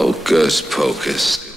Hocus pocus.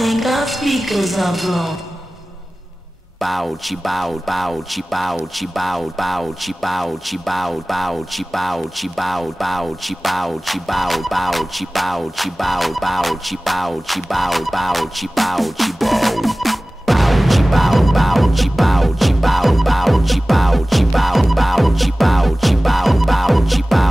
think our speakers are blown. Bow, chi bow, bowed, she bowed, chi bow, bowed, she bowed, chi bow, bowed, she bowed, chi bow, bowed, she bowed, chi bow, bowed, she bowed, chi bow, bowed, she bowed, chi bow.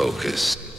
Focus.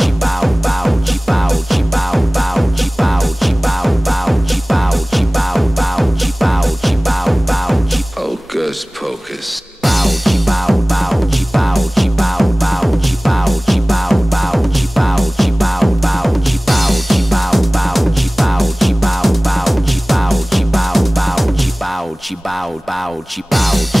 bowed, bowed, she bowed.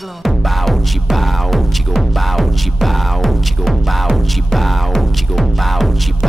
Bow, chi bow, chi go bow, chi bow, chi go bow, chi bow, chi go bow, chi bow.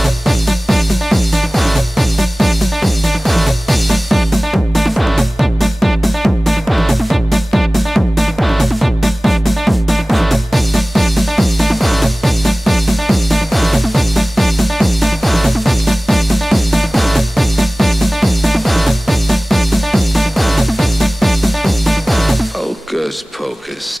Pocus.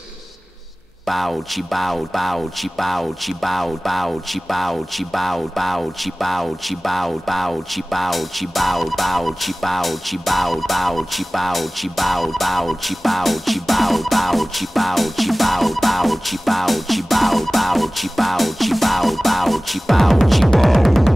bow chi bow bow chi bow chi bow bow chi bow chi bow bow chi bow chi bow bow chi bow chi bow bow chi bow chi bow bow chi bow chi bow bow chi bow chi bow bow chi bow chi bow bow chi bow chi bow bow chi bow chi bow bow chi bow chi bow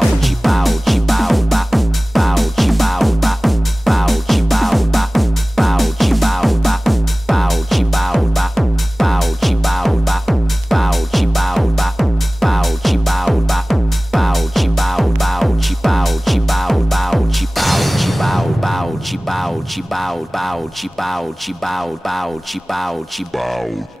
she bowed, bowed, she bowed, she bowed, bowed, she bowed, she bowed.